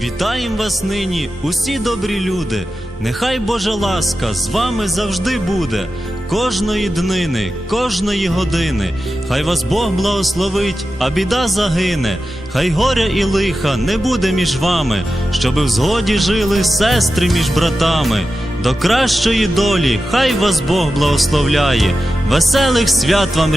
Вітаєм вас нині, усі добрі люди. Нехай Божа ласка з вами завжди буде. Кожної днини, кожної години. Хай вас Бог благословить, а біда загине. Хай горя і лиха не буде між вами, щоби в згоді жили сестри між братами. До кращої долі, хай вас Бог благословляє. Веселих свят вам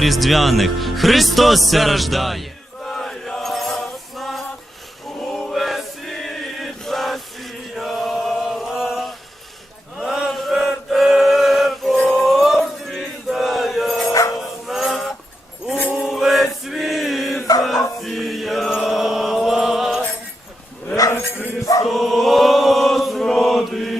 різдвяних. Христос рождає.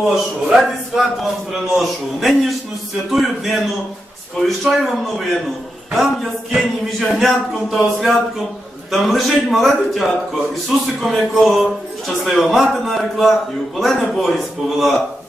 Оголошу, радість свят вам приношу, нинішню святую днину, сповіщаю вам новину. Там яскині між ягнятком та ослядком, там лежить мале дитятко, Ісусиком якого щаслива мати нарекла і у колене Богість повела.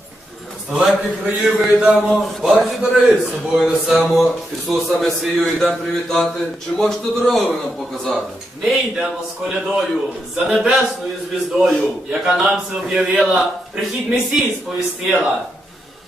З далеких країв вийдемо, ваші дари з собою несемо. Ісуса Месію йдемо привітати. Чи можете дорогу нам показати? Ми йдемо з колядою за небесною звіздою, яка нам це об'явила, прихід Месії сповістила.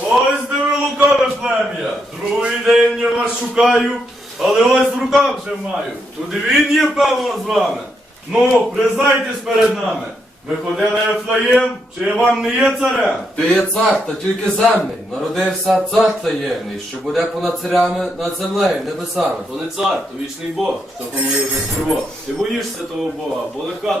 Ось де ви лукаве плем'я, другий день я вас шукаю, але ось в руках вже маю. Тут він є певно з вами. Ну, признайтесь перед нами. Ви ходили в Ефлеєм, чи я вам не є царем? Ти є цар, та тільки земний. Народився цар таємний, що буде понад царями над землею, небесами. То не цар, то вічний Бог, що панує без криво. Ти боїшся того Бога, бо легка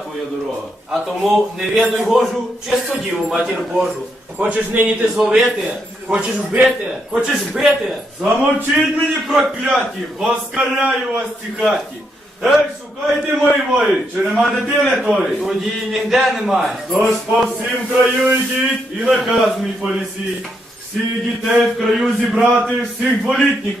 твоя дорога. А тому не відуй Божу, чисто діву, матір Божу. Хочеш нині ти зловити, хочеш вбити, хочеш вбити. Замовчіть мені прокляті, оскаляю вас ці хаті. Ей, шукайте мої вої, чи нема дитини тої? Тоді ніде немає. Тож по всім краю йдіть і наказ мій понесіть. Всіх дітей в краю зібрати, всіх дволітніх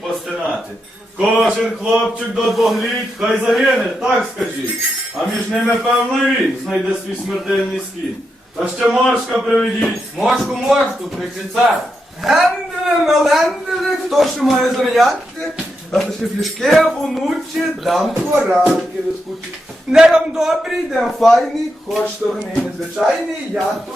постинати. Кожен хлопчик до двох літ хай загине, так скажіть. А між ними певно він знайде свій смертельний скін. Та ще моршка приведіть. Мошку мошку, прийшли цар. Генделе, меленделе, хто ще має зарядки, а то ще фішки вонучі, дам порадки розкучі. Вам добрий, де файний, хоч торгний незвичайний, я то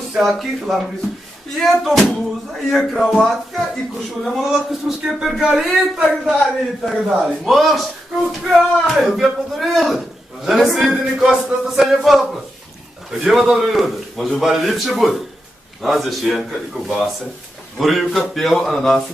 всякий хлам. Є то блуза, є краватка, і кошуля молодка з руски пергалі, і так далі, і так далі. Морш! Купай! Тебе подарили! Вже не світи ні кости на спасення папа. Ходімо, добрі люди, може в барі ліпше буде. У нас є шинка і ковбаси, горівка, пиво, ананаси,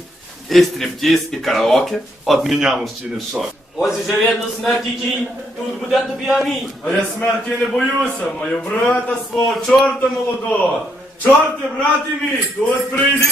і стріптіз, і караоке. От мене мужчини в шокі. Ось вже видно смерті тінь, тут буде тобі амінь. А я смерті не боюся, маю брата свого чорта молодого. Чорти, брате мій, тут прийди.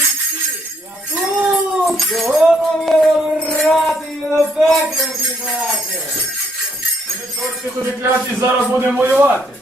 Чорти ходить кляті, зараз будемо воювати.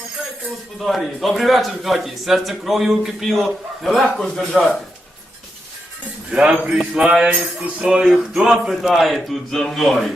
Бажайте, господарі, добрий вечір, хаті. Серце кров'ю кипіло, нелегко здержати. Я прийшла я із косою, хто питає тут за мною?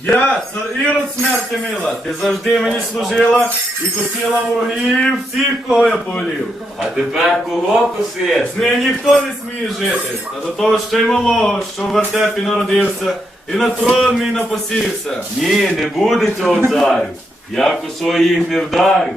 Я, цар Ірод смерти мила, ти завжди мені служила і косила ворогів всіх, кого я повелів. А тепер кого косити? З нею ніхто не сміє жити, та до того ще й малого, що в вертепі народився, і на трон мій напосівся. Ні, не буде цього царю. Я косою їх не вдарю,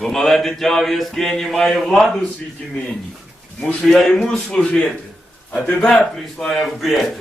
бо мале дитя в яскині має владу у світі нині. Мушу я йому служити, а тебе прийшла я вбити.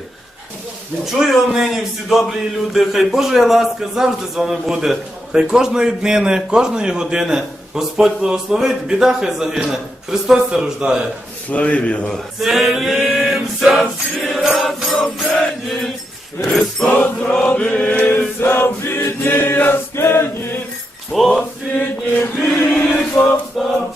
Чую вам нині всі добрі люди, хай Божа ласка завжди з вами буде. Хай кожної днини, кожної години Господь благословить, біда хай загине. Христос це рождає. Його. Целімся всі разом нині, Христос зробився в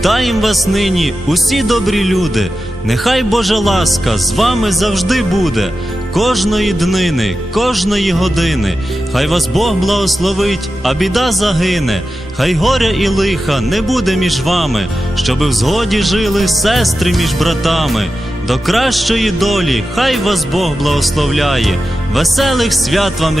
Вітаєм вас нині, усі добрі люди. Нехай Божа ласка з вами завжди буде. Кожної днини, кожної години. Хай вас Бог благословить, а біда загине. Хай горя і лиха не буде між вами, щоби в згоді жили сестри між братами. до кращої долі, хай вас Бог благословляє, веселих свят вам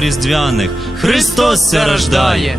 різдвяних, Христос ся рождає.